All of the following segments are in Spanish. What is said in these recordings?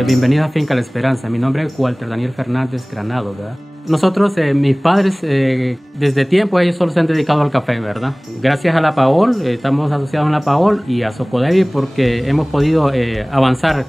Eh, bienvenido a Finca La Esperanza. Mi nombre es Walter Daniel Fernández Granado, ¿verdad? Nosotros, eh, mis padres, eh, desde tiempo ellos solo se han dedicado al café, ¿verdad? Gracias a la PAOL, estamos asociados a la PAOL y a Socodevi porque hemos podido avanzar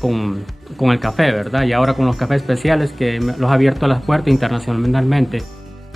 con, con, el café, ¿verdad? Y ahora con los cafés especiales que los ha abierto las puertas internacionalmente.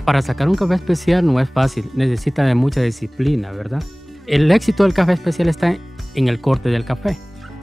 Para sacar un café especial no es fácil, necesita de mucha disciplina, ¿verdad? El éxito del café especial está en el corte del café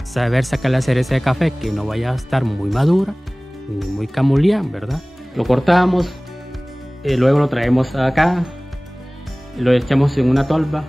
saber sacar la cereza de café que no vaya a estar muy madura ni muy camulián, ¿verdad? Lo cortamos, y luego lo traemos acá, lo echamos en una tolva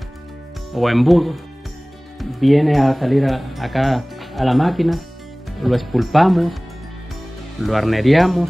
o embudo, viene a salir acá a la máquina, lo espulpamos, lo arneríamos,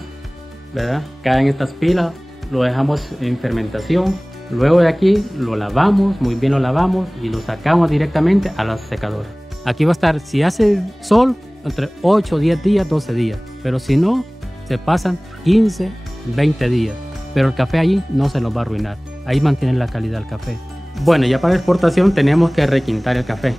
¿verdad? Caen estas pilas, lo dejamos en fermentación, luego de aquí lo lavamos, muy bien lo lavamos y lo sacamos directamente a la secadora. Aquí va a estar, si hace sol, entre 8, 10 días, 12 días. Pero si no, se pasan 15, 20 días. Pero el café allí no se nos va a arruinar. Ahí mantiene la calidad del café. Bueno, ya para exportación tenemos que requintar el café,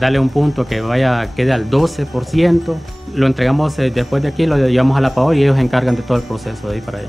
darle un punto que vaya, quede al 12%. Lo entregamos eh, después de aquí, lo llevamos a la PAO y ellos se encargan de todo el proceso de ahí para allá.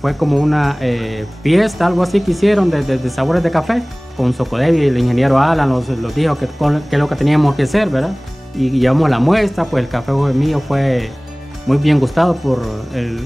Fue como una eh, fiesta, algo así que hicieron de, sabores de café con Socodevi, el ingeniero Alan nos, dijo que, es lo que teníamos que hacer, ¿verdad? Y llevamos la muestra, pues el café mío fue muy bien gustado por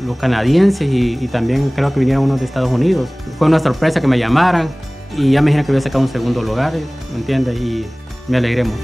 los canadienses y, también creo que vinieron unos de Estados Unidos. Fue una sorpresa que me llamaran y ya me dijeron que había sacado un segundo lugar, ¿me entiendes? Y me alegremos.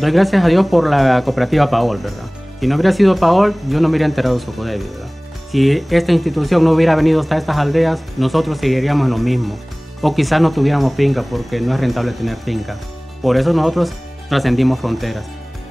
Doy gracias a Dios por la cooperativa Paol, ¿verdad? Si no hubiera sido Paol, yo no me hubiera enterado de Socodevi, ¿verdad? Si esta institución no hubiera venido hasta estas aldeas, nosotros seguiríamos en lo mismo. O quizás no tuviéramos finca porque no es rentable tener finca. Por eso nosotros trascendimos fronteras.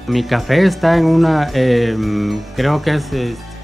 Mi café está en una, em, creo, que es,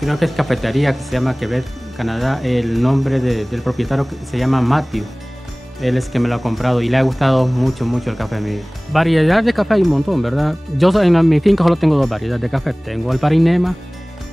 creo que es cafetería que se llama Quebec, Canadá. El nombre del propietario se llama Matthew. Él es que me lo ha comprado y le ha gustado mucho, mucho el café mío. Variedad de café hay un montón, ¿verdad? Yo en mi finca solo tengo dos variedades de café. Tengo el Parinema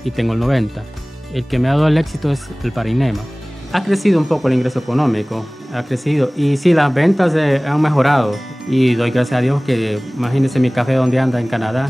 y tengo el 90 el que me ha dado el éxito es el Parinema. Ha crecido un poco el ingreso económico, ha crecido. Y sí, las ventas han mejorado. Y doy gracias a Dios que, imagínense mi café donde anda en Canadá.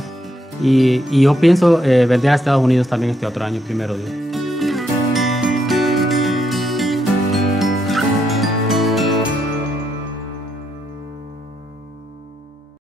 Y, yo pienso eh, vender a Estados Unidos también este otro año, primero Dios.